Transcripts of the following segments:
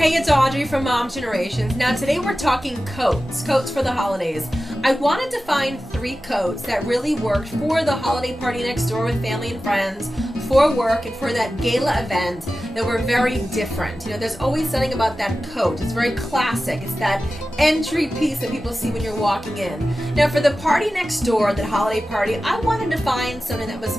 Hey, it's Audrey from Mom Generations. Now, today we're talking coats, coats for the holidays. I wanted to find three coats that really worked for the holiday party next door with family and friends, for work, and for that gala event that were very different. You know, there's always something about that coat. It's very classic. It's that entry piece that people see when you're walking in. Now, for the party next door, that holiday party, I wanted to find something that was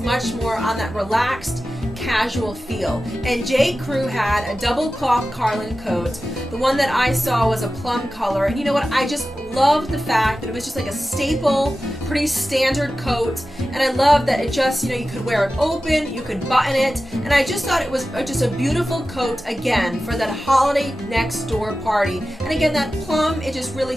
much more on that relaxed, casual feel. And J. Crew had a double cloth Carlin coat. The one that I saw was a plum color. And you know what? I just loved the fact that it was just like a staple, pretty standard coat. And I love that it just, you know, you could wear it open, you could button it. And I just thought it was just a beautiful coat again for that holiday next door party. And again, that plum, it just really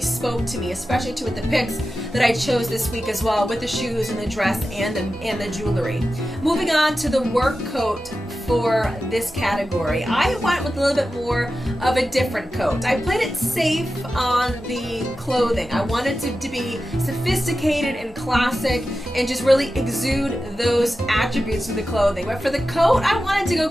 spoke to me, especially to with the pics that I chose this week as well with the shoes and the dress and the, and the jewelry. Moving on to the work coat for this category. I went with a little bit more of a different coat. I played it safe on the clothing. I wanted to, to be sophisticated and classic and just really exude those attributes of the clothing. But for the coat, I wanted to go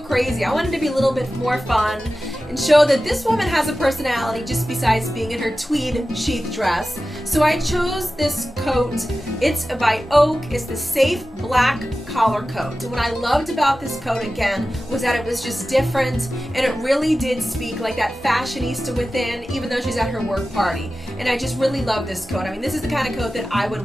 crazy. I wanted to be a little bit more fun and show that this woman has a personality just besides being in her tweed sheath dress. So I chose this coat. It's by Oak. It's the safe black collar coat. What I loved about this coat again was that it was just different and it really did speak like that fashionista within even though she's at her work party. And I just really love this coat. I mean this is the kind of coat that I would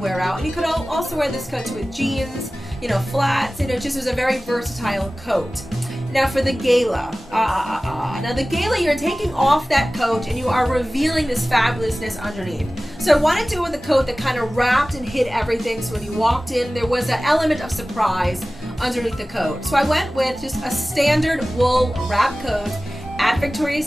wear out. And you could also wear this coat with jeans, you know, flats, you know, just was a very versatile coat. Now for the gala. Uh, uh, uh, now the gala, you're taking off that coat and you are revealing this fabulousness underneath. So I wanted to go with a coat that kind of wrapped and hid everything. So when you walked in, there was an element of surprise underneath the coat. So I went with just a standard wool wrap coat at Victoria's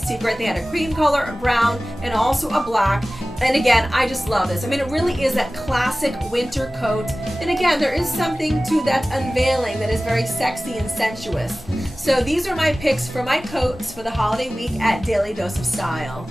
Secret. They had a cream color, a brown, and also a black. And again, I just love this. I mean, it really is that classic winter coat. And again, there is something to that unveiling that is very sexy and sensuous. So these are my picks for my coats for the holiday week at Daily Dose of Style.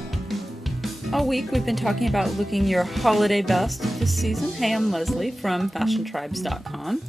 All week we've been talking about looking your holiday best this season. Hey, I'm Leslie from FashionTribes.com.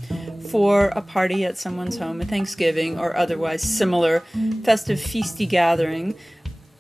For a party at someone's home, a Thanksgiving, or otherwise similar festive feasty gathering,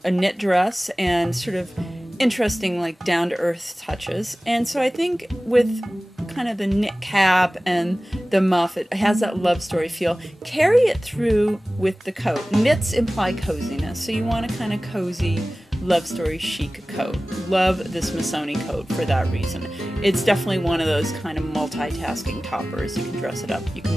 a knit dress, and sort of interesting, like down to earth touches. And so I think with kind of the knit cap and the muff, it has that love story feel. Carry it through with the coat. Knits imply coziness, so you want a kind of cozy love story chic coat. Love this Missoni coat for that reason. It's definitely one of those kind of multitasking toppers. You can dress it up, you can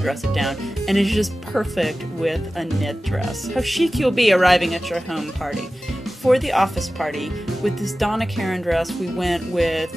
dress it down, and it's just perfect with a knit dress. How chic you'll be arriving at your home party. For the office party, with this Donna Karan dress, we went with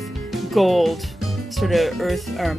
gold, sort of earth or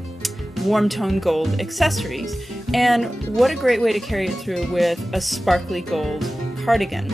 warm tone gold accessories. And what a great way to carry it through with a sparkly gold cardigan.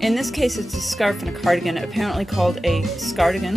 In this case, it's a scarf and a cardigan, apparently called a scardigan.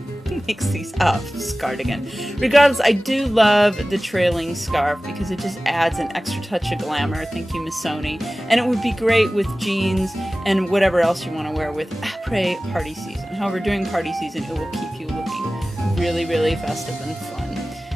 makes these uh, up, scardigan. Regardless, I do love the trailing scarf because it just adds an extra touch of glamour. Thank you, Missoni. And it would be great with jeans and whatever else you want to wear with après party season. However, during party season, it will keep you looking really, really festive and fun.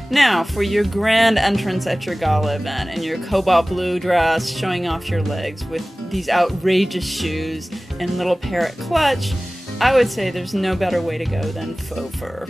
Now, for your grand entrance at your gala event and your cobalt blue dress showing off your legs with these outrageous shoes and little parrot clutch, I would say there's no better way to go than faux fur.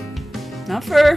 Not fur,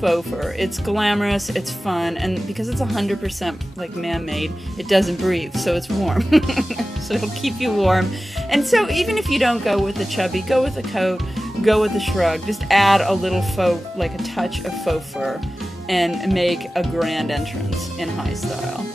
faux fur. It's glamorous, it's fun, and because it's 100% like man-made, it doesn't breathe, so it's warm. so it'll keep you warm. And so even if you don't go with the chubby, go with a coat, go with a shrug. Just add a little faux, like a touch of faux fur and make a grand entrance in high style.